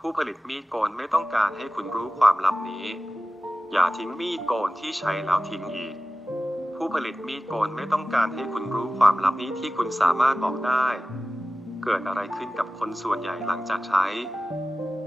ผู้ผลิตมีดโกนไม่ต้องการให้คุณรู้ความลับนี้ อย่าทิ้งมีดโกนที่ใช้แล้วทิ้งอีก ผู้ผลิตมีดโกนไม่ต้องการให้คุณรู้ความลับนี้ที่คุณสามารถบอกได้ เกิดอะไรขึ้นกับคนส่วนใหญ่หลังจากใช้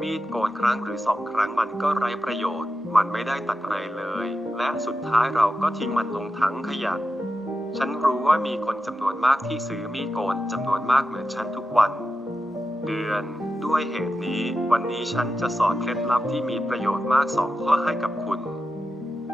มีดโกนครั้งหรือสองครั้งมันก็ไร้ประโยชน์ มันไม่ได้ตัดอะไรเลย และสุดท้ายเราก็ทิ้งมันลงถังขยะ ฉันรู้ว่ามีคนจำนวนมากที่ซื้อมีดโกนจำนวนมากเหมือนฉันทุกวัน เดือน ด้วยเหตุนี้ วันนี้ฉันจะสอนเคล็ดลับที่มีประโยชน์มากสองข้อให้กับคุณ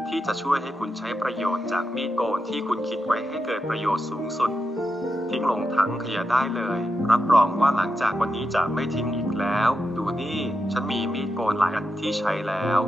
ที่จะช่วยให้คุณใช้ประโยชน์จากมีดโกนที่คุณคิดไว้ให้เกิดประโยชน์สูงสุด ทิ้งลงถังขยะได้เลย รับรองว่าหลังจากวันนี้จะไม่ทิ้งอีกแล้ว ดูนี่ ฉันมีมีดโกนหลายอันที่ใช้แล้ว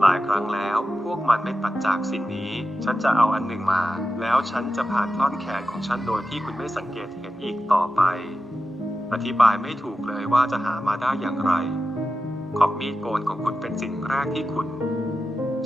หลายครั้งแล้วพวกมันไม่ตัดจากสิ่งนี้ ฉันจะเอาอันหนึ่งมา แล้วฉันจะผ่านท่อนแขนของฉันโดยที่คุณไม่สังเกตเห็นอีกต่อไป อธิบายไม่ถูกเลยว่าจะหามาได้อย่างไร ขอบมีดโกนของคุณเป็นสิ่งแรกที่คุณ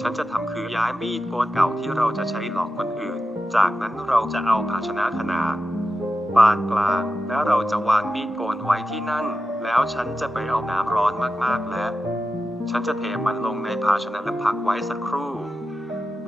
ฉันจะทำคือย้ายมีดโกนเก่าที่เราจะใช้หลอกคนอื่น จากนั้นเราจะเอาภาชนะขนาดปานกลาง แล้วเราจะวางมีดโกนไว้ที่นั่น แล้วฉันจะไปเอาน้ำร้อนมากๆและ ฉันจะเทมันลงในภาชนะและพักไว้สักครู่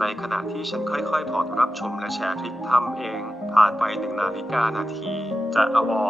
ในขณะที่ฉันค่อยๆพอดรับชมและแชร์ทริคทำเอง ผ่านไปหนึ่งนาฬิกานาที จะอวอ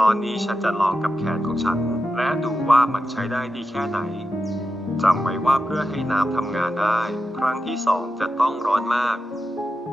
ตอนนี้ฉันจะลองกับแขนของฉัน และดูว่ามันใช้ได้ดีแค่ไหนจำไว้ว่าเพื่อให้น้ำทำงานได้ ครั้งที่สองจะต้องร้อนมาก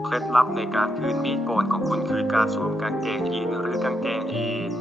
เคล็ดลับในการคืนมีดโกนของคุณคือการสวมกางเกงยีนหรือกางเกงยีน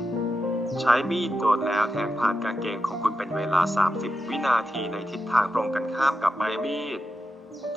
ใช้มีดโกนแล้วแทงผ่านกางเกงของคุณเป็นเวลา 30 วินาทีในทิศทางตรงกันข้ามกับใบมีด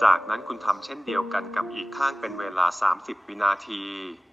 จากนั้นคุณทำเช่นเดียวกันกับอีกข้างเป็นเวลา 30 วินาที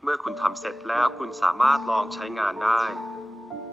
เมื่อคุณทำเสร็จแล้วคุณสามารถลองใช้งานได้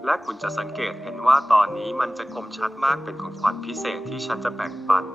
และคุณจะสังเกตเห็นว่าตอนนี้มันจะคมชัดมากเป็นของขวัญพิเศษที่ฉันจะแบ่งปัน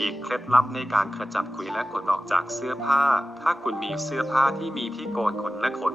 อีกเคล็ดลับในการขจัดขุยและขนออกจากเสื้อผ้า ถ้าคุณมีเสื้อผ้าที่มีที่โกนขนและขน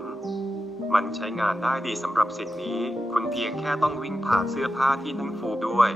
มันใช้งานได้ดีสำหรับสิ่งนี้ คุณเพียงแค่ต้องวิ่งผ่านเสื้อผ้าที่นึ่งฟูด้วย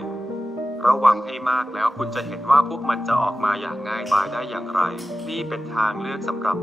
ระวังให้มากแล้วคุณจะเห็นว่าพวกมันจะออกมาอย่างง่ายดายได้อย่างไร นี่เป็นทางเลือกสำหรับ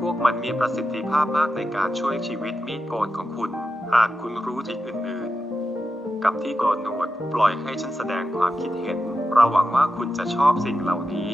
พวกมันมีประสิทธิภาพมากในการช่วยชีวิตมีดโกนของคุณ หากคุณรู้ทริคอื่นๆ กับที่โกนหนวดปล่อยให้ฉันแสดงความคิดเห็นเราหวังว่าคุณจะชอบสิ่งเหล่านี้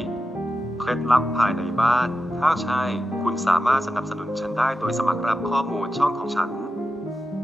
เคล็ดลับภายในบ้าน ถ้าใช่ คุณสามารถสนับสนุนฉันได้โดยสมัครรับข้อมูลช่องของฉัน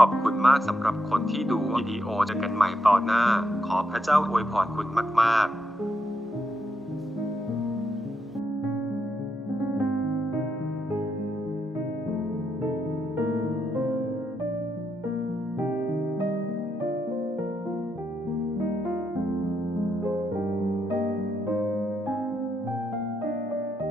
ขอบคุณมากสำหรับคนที่ดูวิดีโอเจอกันใหม่ตอนหน้า ขอพระเจ้าอวยพรคุณมากๆ